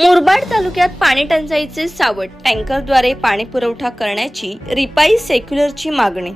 मुरबाड तालुक्यात पाणी टंचाईचे सावट. टँकरद्वारे पाणी पुरवठा करण्याची रिपाई सेक्युलरची मागणी.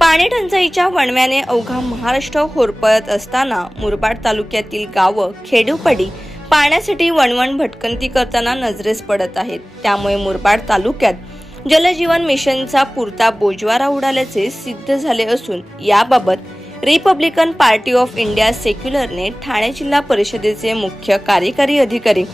पाणी टंचाईच्या वणव्याने अवघा महाराष्ट्र होरपळत असताना मुरबाड तालुक्यातील गावं खेडूपडी पाण्यासाठी वणवण भटकंती करताना नजरेस पडत आहेत. त्यामुळे मुरबाड तालुक्यात जलजीवन मिशनचा पुरता बोजवारा उडाल्याचे सिद्ध झाले असून याबाबत रिपब्लिकन पार्टी ऑफ इंडिया सेक्युलरने ठाणे जिल्हा परिषदेचे मुख्य कार्यकारी अधिकारी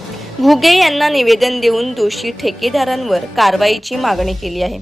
घुगे यांना निवेदन देऊन दोषी ठेकेदारांवर कारवाईची मागणी केली आहे.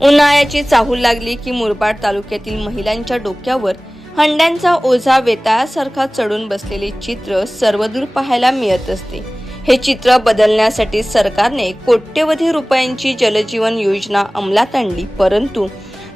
उन्हाळ्याची चाहूल लागली की मुरबाड तालुक्यातील महिलांच्या डोक्यावर हंड्यांचा ओझा वेताळासारखा चढून बसलेले चित्र सर्वदूर पाहायला मिळत असते. हे चित्र बदलण्यासाठी सरकारने कोट्यवधी रुपयांची जलजीवन योजना अंमलात आणली परंतु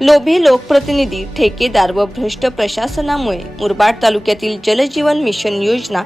लोभी लोकप्रतिनिधी ठेकेदार व भ्रष्ट प्रशासनामुळे मुरबाड तालुक्यातील जलजीवन मिशन योजना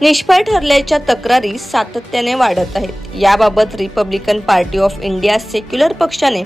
निष्फळ ठरल्याच्या तक्रारी सातत्याने वाढत आहेत. याबाबत Republican Party of India Secular पक्षाने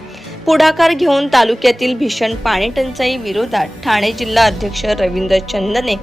पुढाकार घेऊन तालुक्यातील भीषण पाणी टंचाई विरोधात ठाणे जिल्हा अध्यक्ष रवींद्र चंदने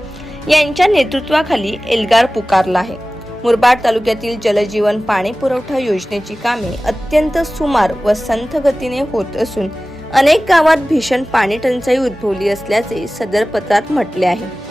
यांच्या नेतृत्वाखाली एल्गार पुकारला आहे. मुरबाड तालुक्यातील जलजीवन पाणी पुरवठा योजनेची कामे अत्यंत सुमार व संथ गतीने होत असून अनेक गावात भीषण पाणी टंचाई उद्भवली असल्याचे सदर पत्रात म्हटले आहे.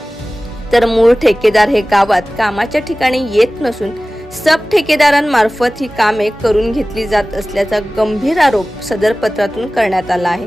तर मूळ ठेकेदार हे गावात कामाच्या ठिकाणी येत नसून सब ठेकेदारांमार्फत ही कामे करून घेतली जात असल्याचा गंभीर आरोप सदर पत्रातून करण्यात आला आहे.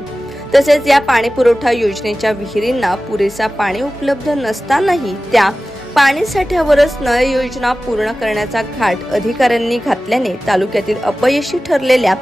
तसेच या पाणी पुरवठा योजनेच्या विहिरींना पुरेसा पाणी उपलब्ध नसतानाही त्या पाणीसाठ्यावरच नळ योजना पूर्ण करण्याचा घाट अधिकाऱ्यांनी घातल्याने तालुक्यातील अपयशी ठरलेल्या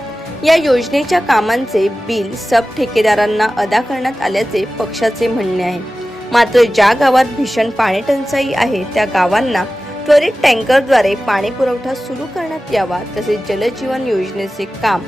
या योजनेच्या कामांचे बिल सब ठेकेदारांना अदा करण्यात आल्याचे पक्षाचे म्हणणे आहे. मात्र ज्या गावात भीषण पाणी टंचाई आहे त्या गावांना त्वरित टँकरद्वारे पाणी पुरवठा सुरू करण्यात यावा तसेच जलजीवन योजनेचे काम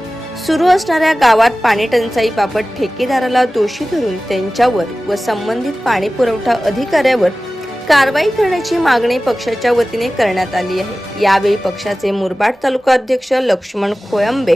सुरू असणाऱ्या गावात पाणी टंचाईबाबत ठेकेदाराला दोषी धरून त्यांच्यावर व संबंधित पाणी पुरवठा अधिकाऱ्यावर कारवाई करण्याची मागणी पक्षाच्या वतीने करण्यात आली आहे. यावेळी पक्षाचे मुरबाड तालुका अध्यक्ष लक्ष्मण खोयंबे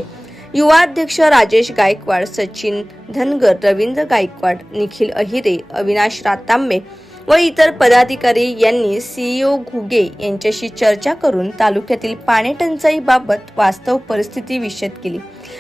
युवा अध्यक्ष राजेश गायकवाड सचिन धनगर रवींद्र गायकवाड निखिल अहिरे अविनाश रातांबे व इतर पदाधिकारी यांनी सीईओ घुगे यांच्याशी चर्चा करून तालुक्यातील पाणी टंचाईबाबत वास्तव परिस्थिती विषद केली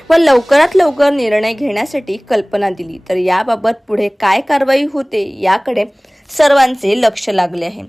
व लवकरात लवकर निर्णय घेण्यासाठी कल्पना दिली. तर याबाबत पुढे काय कारवाई होते याकडे सर्वांचे लक्ष लागले आहे.